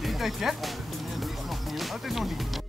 Dit heeft je? Dat is nog niet.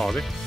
Maar harder.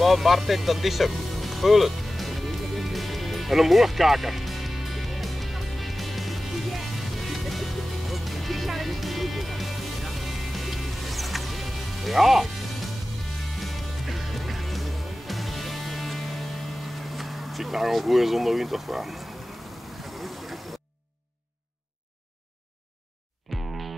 Kom Martin, dat is hem. Voel het. En een moerkaker. Ja. Zie ik nou een goede zonder wind of wat?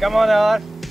Come on hoor.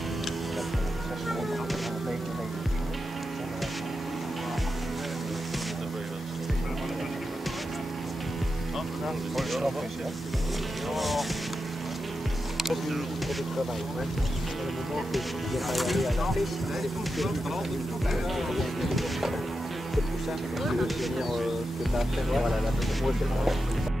C'est pour ça que tu veux venir, euh, que tu as à faire à la maison.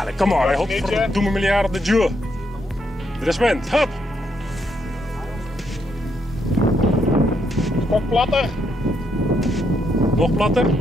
Allez, kom maar, godverdomme miljarden de jour. Dresment, hop! Kop platter. Nog platter.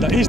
Dat is.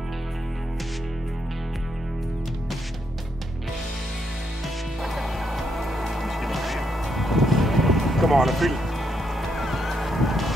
Kom aan, Phil. Ça fait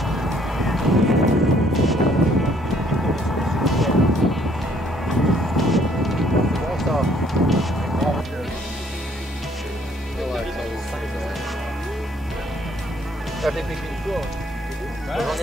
J'en ai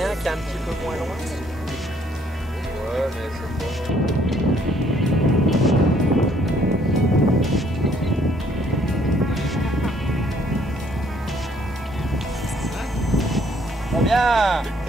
un qui est un petit peu moins loin. Ouais, mais c'est pas. Bien?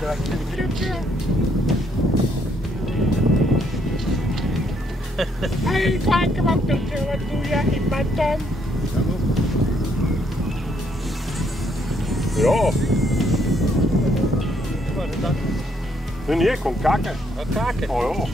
Daar. Hey, kijk wat doe je, wat doe je in mijn tuin? Ja, Wat is dat? nee, nee, ik kon kakken. Wat kaken? Oh ja.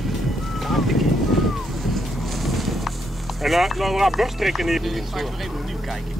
En dan, dan laat borst trekken even. Ik ga even opnieuw kijken.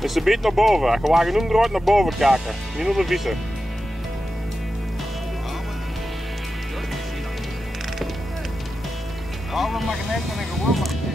Dus een beetje naar boven. Gewoon genoemd eruit naar boven kijken. Niet naar de vissen. Alle magneten en gewoon magneten.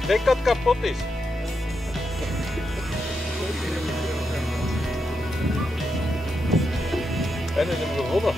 Ik denk dat het kapot is. En is hem gewonnen.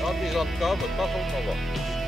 Ja, die is aan het komen, dat ook nog wat.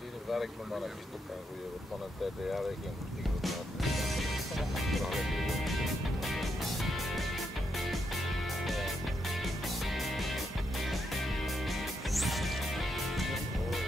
Zien een werk van mannetjes toch kan groeien, wat van een jaar ik ik dat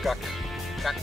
Kak, kak.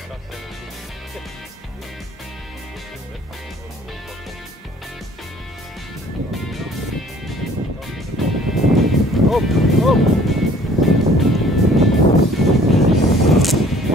Op, op.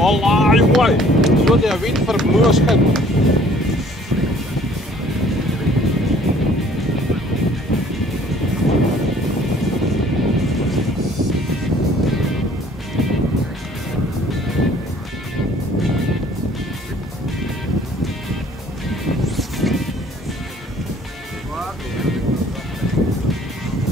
Allah, jongen. Zo die wind vermoersken.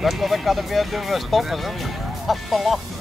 Dan kan, ik weer doen stoppen. Hè. Te lachen.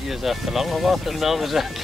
Hier is echt te lang gewacht en de andere zijde.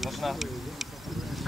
Dat is nou.